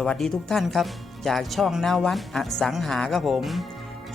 สวัสดีทุกท่านครับ จากช่องนาวัดอสังหาครับผม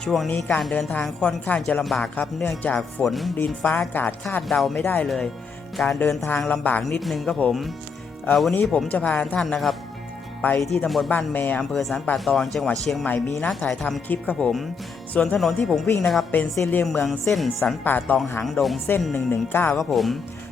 ช่วงนี้การเดินทางค่อนข้างจะลำบากครับ เนื่องจากฝนดินฟ้าอากาศคาดเดาไม่ได้เลย การเดินทางลำบากนิดนึงครับผมวันนี้ผมจะพาท่านนะครับ ไปที่ตำบลบ้านแมอำเภอสันป่าตองจังหวัดเชียงใหม่มีนัดถ่ายทำคลิปครับผม ส่วนถนนที่ผมวิ่งนะครับ เป็นเส้นเลี่ยงเมืองเส้นสันป่าตองหางดงเส้น 119 ครับผม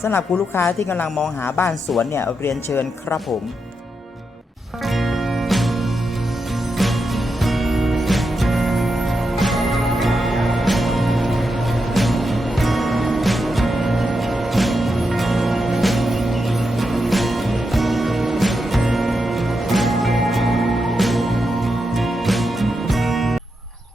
สำหรับคุณลูกค้าที่กำลังมองหาบ้านสวนเนี่ยเรียนเชิญครับผม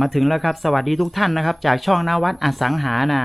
มาถึงแล้วครับสวัสดีทุกท่านนะครับ จากช่องนวัดอสังหานะ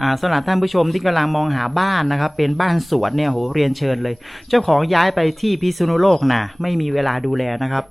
อ่าสำหรับท่านผู้ชมที่กำลังมองหาบ้านนะครับ เป็นบ้านสวนเนี่ยโหเรียนเชิญเลย เจ้าของย้ายไปที่พิษณุโลกนะไม่มีเวลาดูแลนะครับ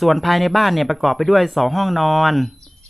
ส่วนภายในบ้านเนี่ยประกอบไปด้วย 2 ห้องนอน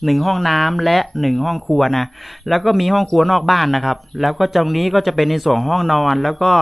1ห้องน้ำและ1ห้องครัวนะ แล้วก็มีห้องครัวนอกบ้านนะครับ แล้วก็ตรงนี้ก็จะเป็นในส่วนห้องนอน แล้วก็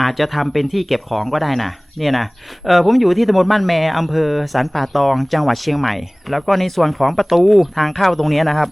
อาจจะทำเป็นที่เก็บของก็ได้นะเนี่ยนะเออผมอยู่ที่ตำบลบ้านแมอำเภอสันป่าตอง จังหวัดเชียงใหม่ แล้วก็ในส่วนของประตูทางเข้าตรงนี้นะครับ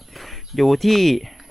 อยู่ที่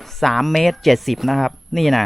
3เมตร70นะครับ นี่นะ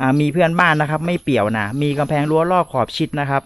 อ่ามีเพื่อนบ้านนะครับ ไม่เปี่ยวนะมีกำแพงรั้วรอบขอบชิดนะครับ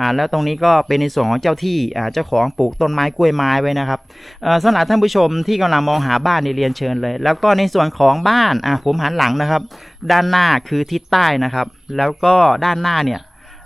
อ่าแล้วตรงนี้ก็เป็นในส่วนของเจ้าที่อ่าเจ้าของปลูกต้นไม้กล้วยไม้ไว้นะครับเอ่อสำหรับท่านผู้ชมที่กำลังมองหาบ้านในเรียนเชิญเลย แล้วก็ในส่วนของบ้านอ่าผมหันหลังนะครับ ด้านหน้าคือทิศใต้นะครับ แล้วก็ด้านหน้าเนี่ย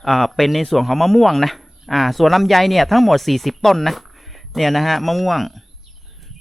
เอ่อเป็นในส่วนของมะม่วงนะอ่าส่วนลำไยเนี่ยทั้งหมด 40 ต้นนะเนี่ยนะฮะมะม่วง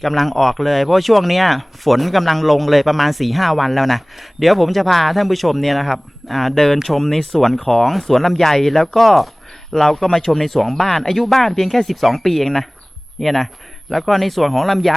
กำลังออกเลยเพราะช่วงนี้ฝนกำลังลงเลยประมาณ4-5วันแล้วนะ เดี๋ยวผมจะพาท่านผู้ชมเนี่ยนะครับอ่าเดินชมในส่วนของสวนลำไยแล้วก็ เราก็มาชมในสวนบ้าน อายุบ้านเพียงแค่ 12 ปีเองนะเนี่ยนะแล้วก็ในส่วนของลำไย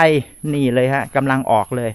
นี่เลยฮะกำลังออกเลย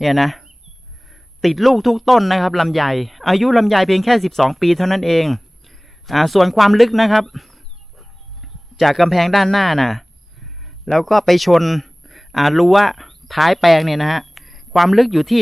เนี่ยนะ ติดลูกทุกต้นนะครับลำไยอายุลำไยเพียงแค่ 12 ปีเท่านั้นเองอ่าส่วนความลึกนะครับ จากกำแพงด้านหน้านะแล้วก็ไปชนอ่ารั้วท้ายแปลงเนี่ยนะฮะความลึกอยู่ที่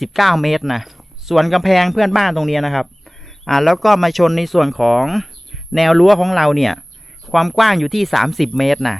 129 เมตรนะส่วนกำแพงเพื่อนบ้านตรงนี้นะครับอ่าแล้วก็มาชนในส่วนของ แนวรั้วของเราเนี่ย ความกว้างอยู่ที่ 30 เมตรนะ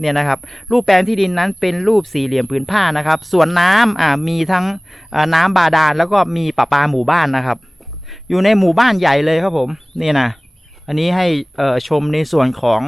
เนี่ยนะครับ รูปแปลงที่ดินนั้นเป็นรูปสี่เหลี่ยมผืนผ้านะครับ ส่วนน้ำอ่ามีทั้งอ่าน้ำบาดาลแล้วก็มีประปาหมู่บ้านนะครับ อยู่ในหมู่บ้านใหญ่เลยครับผมนี่นะอันนี้ให้ชมในส่วนของ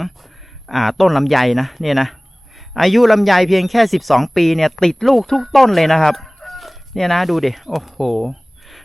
อ่าต้นลำไยนะเนี่ยนะอายุลำไยเพียงแค่ 12 ปีเนี่ยติดลูกทุกต้นเลยนะครับ เนี่ยนะดูดิโอ้โห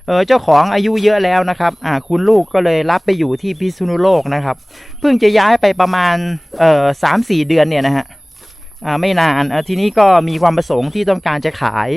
เออเจ้าของอายุเยอะแล้วนะครับอ่าคุณลูกก็เลยรับไปอยู่ที่พิษณุโลกนะครับ เพิ่งจะย้ายไปประมาณเอ่อสามสี่เดือนเนี่ยนะฮะอ่าไม่นานอ่าทีนี้ก็มีความประสงค์ที่ต้องการจะขาย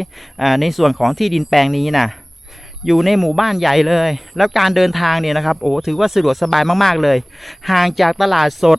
อ่าในส่วนของที่ดินแปลงนี้นะอยู่ในหมู่บ้านใหญ่เลย แล้วการเดินทางเนี่ยนะครับโอ้ถือว่าสะดวกสบายมากๆเลย ห่างจากตลาดสด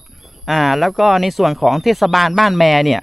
อ่าแล้วก็ในส่วนของเทศบาลบ้านแม่เนี่ย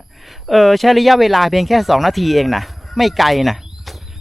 เออใช้ระยะเวลาเพียงแค่ 2 นาทีเองนะไม่ไกลนะ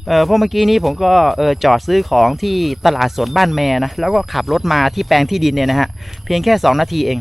เออเพราะเมื่อกี้นี้ผมก็เออจอดซื้อของที่ตลาดสดบ้านแม่นะแล้วก็ขับรถมาที่แปลงที่ดินเนี่ยนะฮะเพียงแค่ 2 นาทีเอง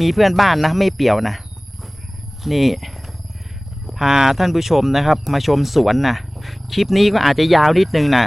มีเพื่อนบ้านนะไม่เปี่ยวนะ นี่ พาท่านผู้ชมนะครับมาชมสวนนะคลิปนี้ก็อาจจะยาวนิดนึงนะ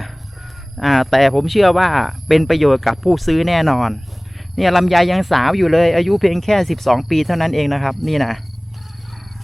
อ่าแต่ผมเชื่อว่าเป็นประโยชน์กับผู้ซื้อแน่นอน เนี่ยลำไยยังสาวอยู่เลย อายุเพียงแค่ 12 ปีเท่านั้นเองนะครับ นี่นะ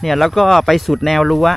เนี่ยแล้วก็ไปสุดแนวรั้ว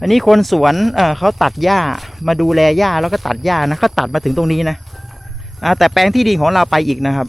อันนี้คนสวนเเขาตัดหญ้ามาดูแลหญ้าแล้วก็ตัดหญ้านะเขาตัดมาถึงตรงนี้นะแต่แปลงที่ดินของเราไปอีกนะครับ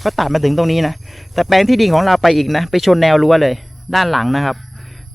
เขาตัดมาถึงตรงนี้นะแต่แปลงที่ดินของเราไปอีกนะ ไปชนแนวรั้วเลย ด้านหลังนะครับ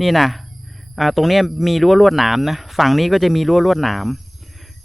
นี่นะตรงนี้มีรั้วลวดหนามนะฝั่งนี้ก็จะมีรั้วลวดหนาม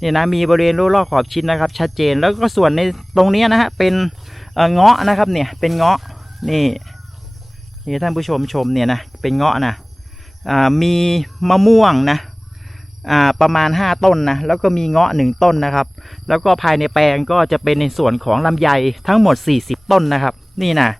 นี่นะมีบริเวณรั้วรอบขอบชิดนะครับ ชัดเจนแล้วก็ส่วนในตรงนี้นะฮะเป็นเงาะนะครับเนี่ยเป็นเงาะนี่นี่ท่านผู้ชมชมเนี่ยนะเป็นเงาะนะ มีมะม่วงนะประมาณ 5 ต้นนะแล้วก็มีเงาะหนึ่งต้นนะครับ แล้วก็ภายในแปลงก็จะเป็นในส่วนของลำไยทั้งหมด 40 ต้นนะครับ นี่นะ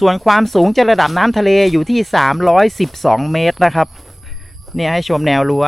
ส่วนความสูงจากระดับน้ำทะเลอยู่ที่ 312 เมตรนะครับ เนี่ยให้ชมแนวรั้ว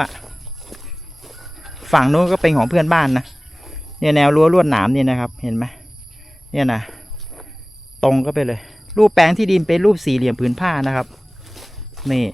ฝั่งนู้นก็เป็นของเพื่อนบ้านนะเนี่ยแนวรั้วลวดหนามเนี่ยนะครับเห็นไหมเนี่ยนะตรงก็ไปเลย รูปแปลงที่ดินเป็นรูปสี่เหลี่ยมผืนผ้านะครับนี่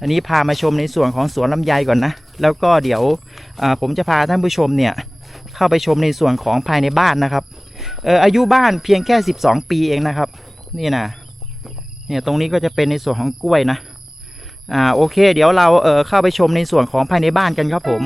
อันนี้พามาชมในส่วนของสวนลำไยก่อนนะ แล้วก็เดี๋ยวผมจะพาท่านผู้ชมเนี่ยเข้าไปชมในส่วนของภายในบ้านนะครับเอออายุบ้านเพียงแค่ 12 ปีเองนะครับ นี่นะเนี่ยตรงนี้ก็จะเป็นในส่วนของกล้วยนะอ่าโอเค เดี๋ยวเราเออเข้าไปชมในส่วนของภายในบ้านกันครับผม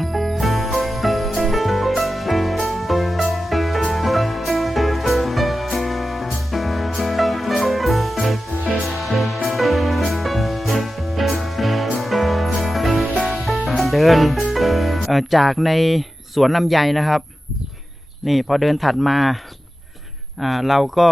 จากในสวนลำไยนะครับ นี่พอเดินถัดมาเราก็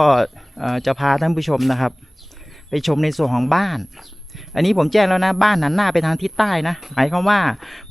จะพาท่านผู้ชมนะครับ ไปชมในส่วนของบ้าน อันนี้ผมแจ้งแล้วนะบ้านหันหน้าไปทางทิศใต้นะหมายความว่า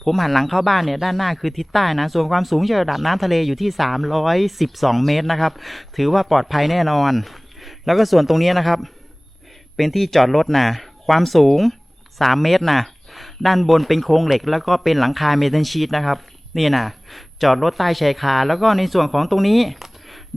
ผมหันหลังเข้าบ้านเนี่ยด้านหน้าคือทิศใต้นะ ส่วนความสูงจากระดับน้ำทะเลอยู่ที่ 312 เมตรนะครับ ถือว่าปลอดภัยแน่นอน แล้วก็ส่วนตรงนี้นะครับ เป็นที่จอดรถนะความสูง 3 เมตรนะ ด้านบนเป็นโครงเหล็ก แล้วก็เป็นหลังคาเมทัลชีตนะครับนี่นะจอดรถใต้ชายคา แล้วก็ในส่วนของตรงนี้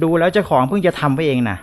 ดูแล้วเจ้าของเพิ่งจะทำไว้เองนะ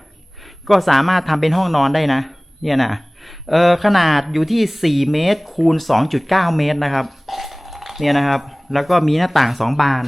ก็สามารถทำเป็นห้องนอนได้นะ เนี่ยนะเออขนาดอยู่ที่ 4 เมตรคูณ 2.9 เมตรนะครับ เนี่ยนะครับ แล้วก็มีหน้าต่าง 2 บาน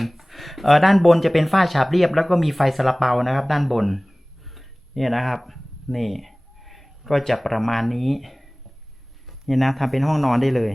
เออด้านบนจะเป็นฝ้าฉาบเรียบ แล้วก็มีไฟสลับเปานะครับ ด้านบน เนี่ยนะครับ นี่ ก็จะประมาณนี้ เนี่ยนะทำเป็นห้องนอนได้เลย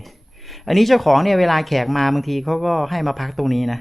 อันนี้เจ้าของเนี่ยเวลาแขกมาบางทีเขาก็ให้มาพักตรงนี้นะ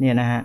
เนี่ยนะฮะ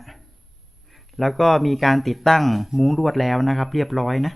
แล้วก็มีการติดตั้งมุ้งลวดแล้วนะครับ เรียบร้อยนะ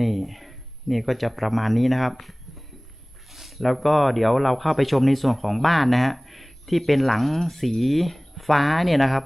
นี่นี่ก็จะประมาณนี้นะครับ แล้วก็เดี๋ยวเราเข้าไปชมในส่วนของบ้านนะฮะที่เป็นหลังสีฟ้าเนี่ยนะครับ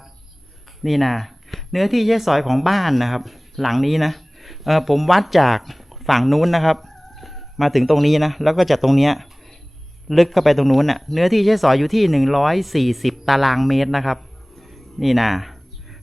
นี่นะเนื้อที่ใช้สอยของบ้านนะครับ หลังนี้นะเออผมวัดจากฝั่งนู้นนะครับ มาถึงตรงนี้นะ แล้วก็จากตรงเนี้ย ลึกเข้าไปตรงนู้นน่ะ เนื้อที่ใช้สอยอยู่ที่ 140 ตารางเมตรนะครับ นี่นะ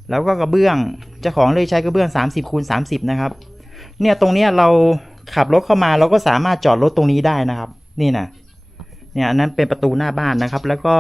แล้วก็กระเบื้องเจ้าของเลยใช้กระเบื้อง 30คูณ30 นะครับ เนี่ยตรงเนี้ยเราขับรถเข้ามาเราก็สามารถจอดรถตรงนี้ได้นะครับ นี่นะเนี่ยนั้นเป็นประตูหน้าบ้านนะครับ แล้วก็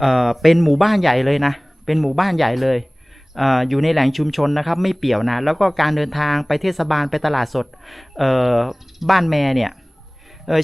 เอ่อเป็นหมู่บ้านใหญ่เลยนะ เป็นหมู่บ้านใหญ่เลยเอ่ออยู่ในแหล่งชุมชนนะครับ ไม่เปี่ยวนะ แล้วก็การเดินทางไปเทศบาลไปตลาดสดเอ่อบ้านแม่เนี่ย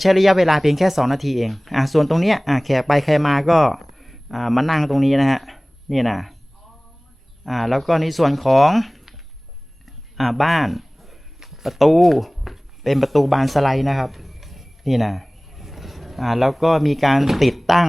ใช้ระยะเวลาเพียงแค่ 2 นาทีเองอะส่วนตรงเนี้ยอะแขกไปใครมาก็อ่ามานั่งตรงนี้นะฮะนี่นะอ่าแล้วก็ในส่วนของอ่าบ้านประตูเป็นประตูบานสไลด์นะครับ นี่นะอ่าแล้วก็มีการติดตั้ง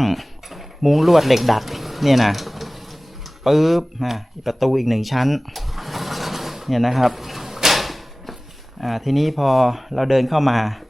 มุ้งลวดเหล็กดัดเนี่ยนะปึ๊บอ่าประตูอีกหนึ่งชั้นเนี่ยนะครับอ่าทีนี้พอเราเดินเข้ามาอ่า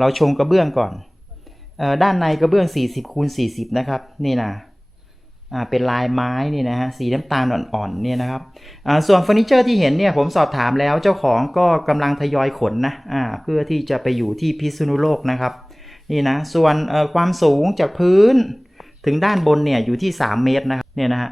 เราชมกระเบื้องก่อนอด้านในกระเบื้อง 40คูณ40 นะครับ นี่นะเป็นลายไม้นี่นะฮะสีน้ำตาลอ่อนๆเนี่ยนะครับส่วนเฟอร์นิเจอร์ที่เห็นเนี่ยผมสอบถามแล้วเจ้าของก็กำลังทยอยขนนะเพื่อที่จะไปอยู่ที่พิษณุโลกนะครับนี่นะส่วนความสูงจากพื้นถึงด้านบนเนี่ยอยู่ที่ 3 เมตรนะครับเนี่ยนะฮะ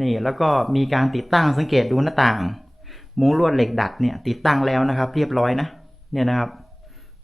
นี่แล้วก็มีการติดตั้งสังเกตดูหน้าต่าง มุ้งลวดเหล็กดัดเนี่ยติดตั้งแล้วนะครับ เรียบร้อยนะเนี่ยนะครับ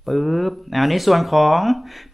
ปึ๊บอ่าในส่วนของ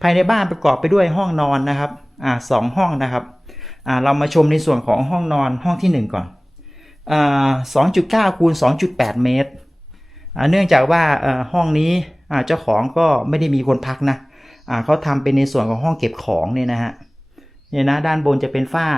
ภายในบ้านประกอบไปด้วยห้องนอนนะครับอ่าสองห้องนะครับอ่าเรามาชมในส่วนของห้องนอนห้องที่หนึ่งก่อนอ่าสองจุดเก้าคูณสองจุดแปดเมตรอ่าเนื่องจากว่าอ่อห้องนี้อ่าเจ้าของก็ไม่ได้มีคนพักนะอ่าเขาทำเป็นในส่วนของห้องเก็บของเนี่ยนะฮะเนี่ยนะด้านบนจะเป็นฝ้า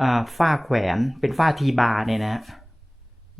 อ่าฝ้าแขวนเป็นฝ้าทีบาร์เนี่ยนะ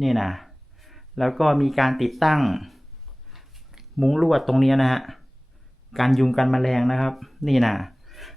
เนี่ยนะแล้วก็มีการติดตั้ง มุ้งลวดตรงนี้นะฮะการยุงกันแมลงนะครับ นี่นะ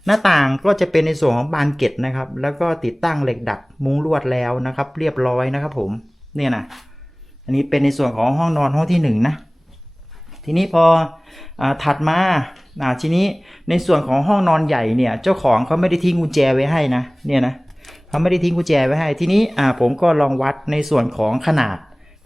หน้าต่างก็จะเป็นในส่วนของบานเกล็ดนะครับ แล้วก็ติดตั้งเหล็กดัดมุ้งลวดแล้วนะครับ เรียบร้อยนะครับ ผมเนี่ยนะอันนี้เป็นในส่วนของห้องนอนห้องที่หนึ่งนะทีนี้พออถัดมาทีนี้ในส่วนของห้องนอนใหญ่เนี่ย เจ้าของเขาไม่ได้ทิ้งกุญแจไว้ให้นะเนี่ยนะเขาไม่ได้ทิ้งกุญแจไว้ให้ ทีนี้ผมก็ลองวัดในส่วนของขนาด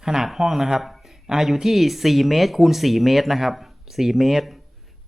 ขนาดห้องนะครับ อ่าอยู่ที่ 4 เมตรคูณ 4 เมตรนะครับ 4 เมตร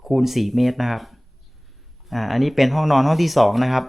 คูณ 4 เมตรนะครับอ่าอันนี้เป็นห้องนอนห้องที่ 2 นะครับ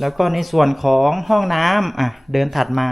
แล้วก็ในส่วนของห้องน้ำอะเดินถัดมา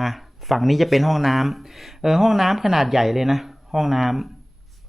ฝั่งนี้จะเป็นห้องน้ำเออห้องน้ำขนาดใหญ่เลยนะ ห้องน้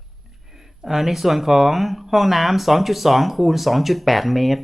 ำเอ่อในส่วนของห้องน้ำ2.2คูณ2.8 เมตร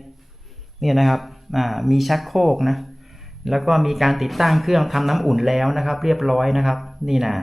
เนี่ยนะครับอ่ามีชักโครกนะแล้วก็มีการติดตั้งเครื่องทำน้ำอุ่นแล้วนะครับ เรียบร้อยนะครับ นี่นะ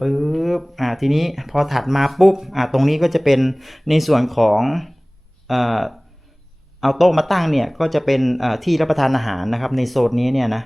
ปึ๊บอ่าทีนี้พอถัดมาปุ๊บอ่าตรงนี้ก็จะเป็นในส่วนของเอ่อเอาโต๊ะมาตั้งเนี่ยก็จะเป็นอ่อที่รับประทานอาหารนะครับในโซนนี้เนี่ยนะ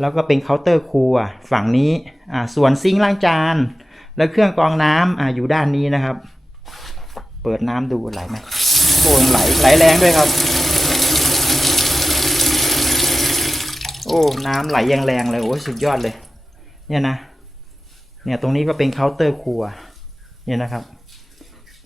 แล้วก็เป็นเคาน์เตอร์ครัวฝั่งนี้อ่าส่วนซิงค์ล้างจาน และเครื่องกรองน้ำอ่าอยู่ด้านนี้นะครับ เปิดน้ำดูไหลไหมโอ้ยไหลไหลแรงด้วยครับ โอ้น้ำไหลยังแรงเลยโอ้ยสุดยอดเลย เนี่ยนะ เนี่ยตรงนี้ก็เป็นเคาน์เตอร์ครัวเนี่ยนะครับ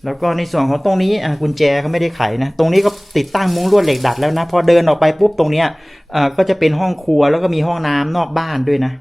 แล้วก็ในส่วนของตรงนี้อะกุญแจก็ไม่ได้ไขนะ ตรงนี้ก็ติดตั้งมุ้งลวดเหล็กดัดแล้วนะ พอเดินออกไปปุ๊บตรงเนี้ยอ่าก็จะเป็นห้องครัวแล้วก็มีห้องน้ำนอกบ้านด้วยนะ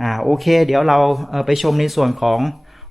อ่าโอเค เดี๋ยวเราเออไปชมในส่วนของ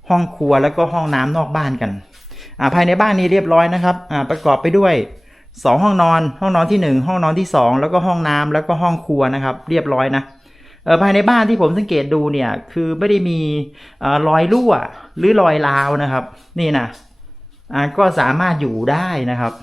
ห้องครัวแล้วก็ห้องน้ำนอกบ้านกันอ่าภายในบ้านนี้เรียบร้อยนะครับอ่าประกอบไปด้วย 2 ห้องนอน ห้องนอนที่ 1 ห้องนอนที่ 2 แล้วก็ห้องน้ำแล้วก็ห้องครัวนะครับ เรียบร้อยนะ ภายในบ้านที่ผมสังเกตดูเนี่ยคือไม่ได้มีอรอยรั่วหรือรอยราวนะครับ นี่นะก็สามารถอยู่ได้นะครับ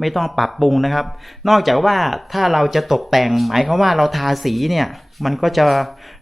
ไม่ต้องปรับปรุงนะครับ นอกจากว่าถ้าเราจะตกแต่งหมายความว่าเราทาสีเนี่ยมันก็จะ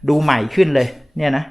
ดูใหม่ขึ้นเลยเนี่ยนะ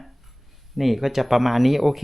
นี่ก็จะประมาณนี้โอเค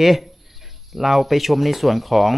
เราไปชมในส่วนของ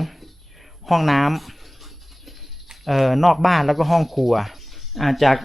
ห้องน้ำเอ่อนอกบ้านแล้วก็ห้องครัวาจาก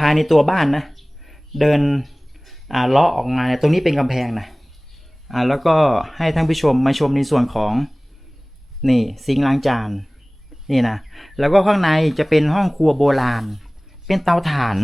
ภายในตัวบ้านนะเดิน เลาะออกมาเนี่ยตรงนี้เป็นกำแพงนะอ่าแล้วก็ให้ท่านผู้ชมมาชมในส่วนของนี่ซิงล้างจานนี่นะแล้วก็ข้างในจะเป็นห้องครัวโบราณ เป็นเตาถ่าน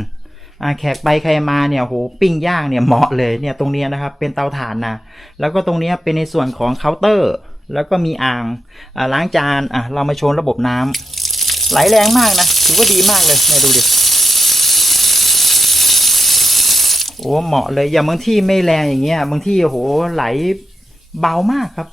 อ่าแขกไปใครมาเนี่ยโหปิ้งย่างเนี่ยเหมาะเลยเนี่ยตรงนี้นะครับเป็นเตาถ่านนะแล้วก็ตรงนี้เป็นในส่วนของเคาน์เตอร์ แล้วก็มีอ่างอ่าล้างจานอะเรามาชมระบบน้ำไหลแรงมากนะถือว่าดีมากเลยเนี่ยดูดิ โอ้เหมาะเลยอย่างบางที่ไม่แรงอย่างเงี้ยบางที่โอ้โหไหลเบามากครับ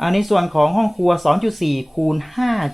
อันในส่วนของห้องครัว 2.4 คูณ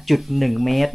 5.1 เมตร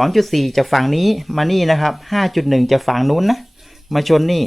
2.4 จากฝั่งนี้มานี่นะครับ 5.1 จากฝั่งนู้นนะ มาชนนี่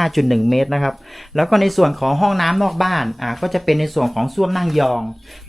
5.1 เมตรนะครับ แล้วก็ในส่วนของห้องน้ำนอกบ้าน อ่า ก็จะเป็นในส่วนของส้วมนั่งยอง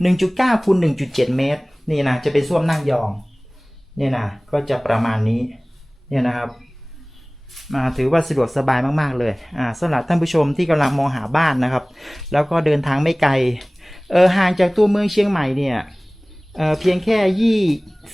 1.9 คูณ 1.7 เมตร นี่นะ จะเป็นส้วมนั่งยอง เนี่ยนะ ก็จะประมาณนี้ เนี่ยนะครับ ถือว่าสะดวกสบายมาก ๆ เลยอ่าสำหรับท่านผู้ชมที่กำลังมองหาบ้านนะครับ แล้วก็เดินทางไม่ไกลเออห่างจากตัวเมืองเชียงใหม่เนี่ยเออเพียงแค่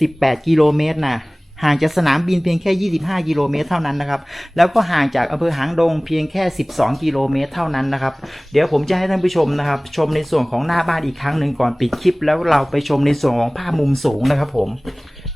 28กิโลเมตรนะห่างจากสนามบินเพียงแค่ 25 กิโลเมตรเท่านั้นนะครับ แล้วก็ห่างจากอำเภอหางดงเพียงแค่ 12 กิโลเมตรเท่านั้นนะครับ เดี๋ยวผมจะให้ท่านผู้ชมนะครับ ชมในส่วนของหน้าบ้านอีกครั้งหนึ่งก่อนปิดคลิป แล้วเราไปชมในส่วนของภาพมุมสูงนะครับผม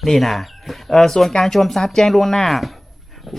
นี่นะ เออส่วนการชมทรัพย์แจ้งล่วงหน้า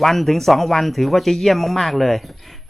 วันถึง 2 วันถือว่าจะเยี่ยมมากๆเลย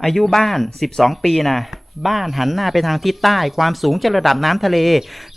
อายุบ้าน 12 ปีนะบ้านหันหน้าไปทางทิศใต้ความสูงจากระดับน้ำทะเล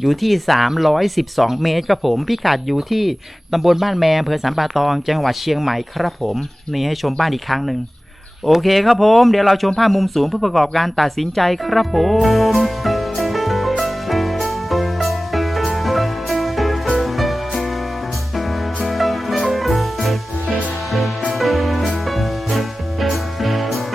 อยู่ที่ 312 เมตรครับผมพิกัดอยู่ที่ตำบลบ้านแมอำเภอสันป่าตอง จังหวัดเชียงใหม่ครับผม นี่ให้ชมบ้านอีกครั้งหนึ่งโอเคครับผม เดี๋ยวเราชมภาพมุมสูงเพื่อประกอบการตัดสินใจครับผม